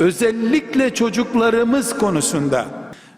özellikle çocuklarımız konusunda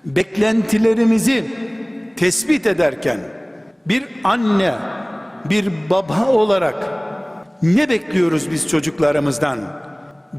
beklentilerimizi tespit ederken bir anne, bir baba olarak ne bekliyoruz biz çocuklarımızdan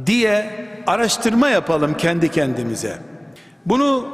diye araştırma yapalım kendi kendimize. Bunu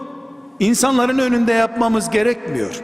insanların önünde yapmamız gerekmiyor.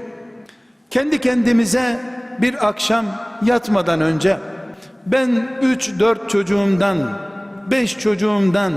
Kendi kendimize bir akşam yatmadan önce ben 3-4 çocuğumdan, 5 çocuğumdan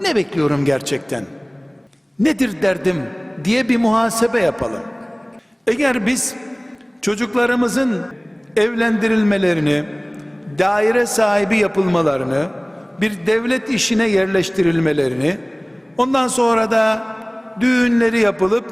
ne bekliyorum gerçekten? Nedir derdim diye bir muhasebe yapalım. Eğer biz çocuklarımızın evlendirilmelerini, daire sahibi yapılmalarını, bir devlet işine yerleştirilmelerini, ondan sonra da düğünleri yapılıp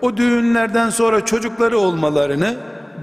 o düğünlerden sonra çocukları olmalarını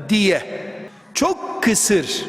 diye çok kısır,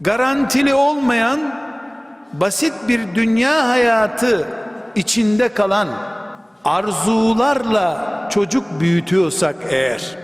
garantili olmayan basit bir dünya hayatı içinde kalan arzularla çocuk büyütüyorsak eğer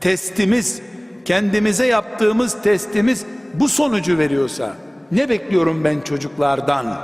testimiz kendimize yaptığımız testimiz bu sonucu veriyorsa ne bekliyorum ben çocuklardan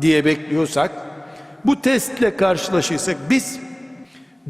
diye bekliyorsak bu testle karşılaşırsak biz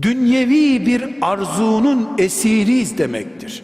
dünyevi bir arzunun esiriyiz demektir.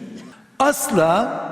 Asla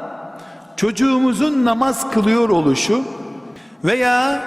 çocuğumuzun namaz kılıyor oluşu veya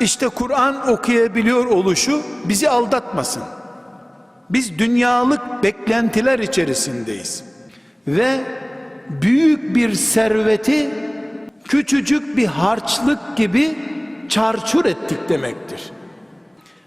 işte Kur'an okuyabiliyor oluşu bizi aldatmasın. Biz dünyalık beklentiler içerisindeyiz. Ve büyük bir serveti küçücük bir harçlık gibi çarçur ettik demektir.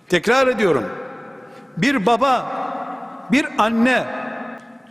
Tekrar ediyorum. Bir baba, bir anne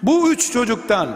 bu üç çocuktan,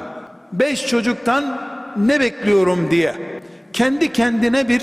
beş çocuktan ne bekliyorum diye kendi kendine bir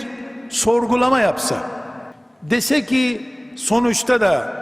sorgulama yapsa dese ki sonuçta da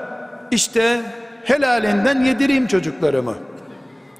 işte helalinden yedireyim çocuklarımı.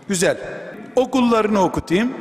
Güzel. Okullarını okutayım,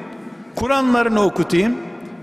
Kur'anlarını okutayım,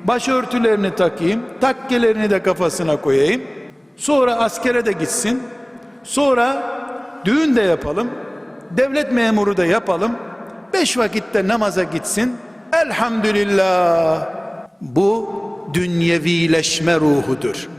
başörtülerini takayım, takkelerini de kafasına koyayım. Sonra askere de gitsin. Sonra düğün de yapalım. Devlet memuru da yapalım. Beş vakitte namaza gitsin. Elhamdülillah. Bu dünyevileşme ruhudur.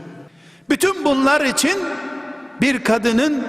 Bütün bunlar için bir kadının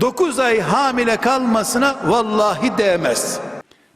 9 ay hamile kalmasına vallahi değmez.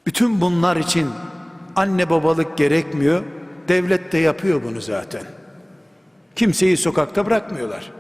Bütün bunlar için anne babalık gerekmiyor. Devlet de yapıyor bunu zaten. Kimseyi sokakta bırakmıyorlar.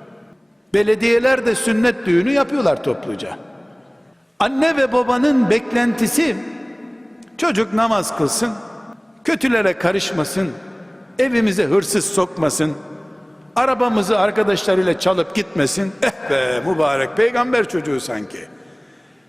Belediyeler de sünnet düğünü yapıyorlar topluca. Anne ve babanın beklentisi çocuk namaz kılsın, kötülere karışmasın, evimize hırsız sokmasın, arabamızı arkadaşlarıyla çalıp gitmesin. Eh be mübarek peygamber çocuğu sanki.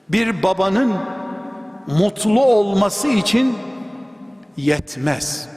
Bir babanın mutlu olması için yetmez.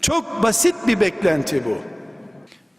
Çok basit bir beklenti bu.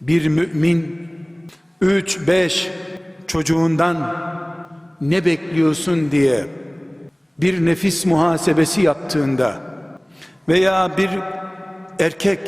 Bir mümin 3 5 çocuğundan ne bekliyorsun diye bir nefis muhasebesi yaptığında veya bir erkek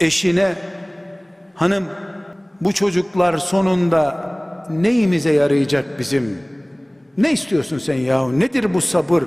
eşine hanım bu çocuklar sonunda neyimize yarayacak bizim? Ne istiyorsun sen yahu? Nedir bu sabır?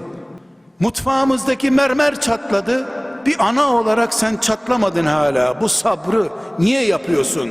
Mutfağımızdaki mermer çatladı. Bir ana olarak sen çatlamadın hala. Bu sabrı niye yapıyorsun?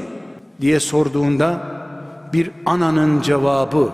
diye sorduğunda bir ananın cevabı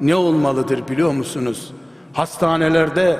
ne olmalıdır biliyor musunuz? Hastanelerde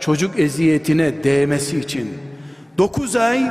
çocuk eziyetine değmesi için 9 ay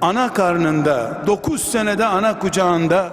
ana karnında 9 senede ana kucağında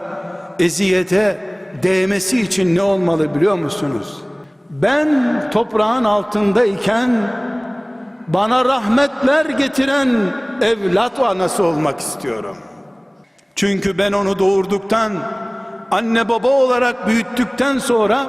eziyete değmesi için ne olmalı biliyor musunuz? Ben toprağın altındayken bana rahmetler getiren evlat anası olmak istiyorum. Çünkü ben onu doğurduktan anne baba olarak büyüttükten sonra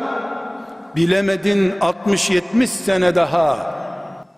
bilemedin 60-70 sene daha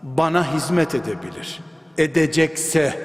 bana hizmet edebilir. Edecekse,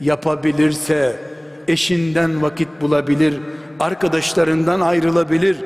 yapabilirse, eşinden vakit bulabilir, arkadaşlarından ayrılabilir,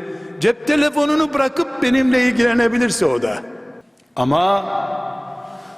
cep telefonunu bırakıp benimle ilgilenebilirse o da. Ama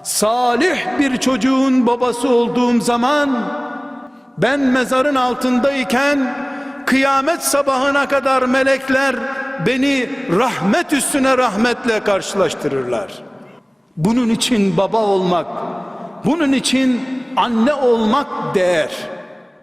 salih bir çocuğun babası olduğum zaman ben mezarın altındayken kıyamet sabahına kadar melekler beni rahmet üstüne rahmetle karşılaştırırlar. Bunun için baba olmak, bunun için anne olmak değer.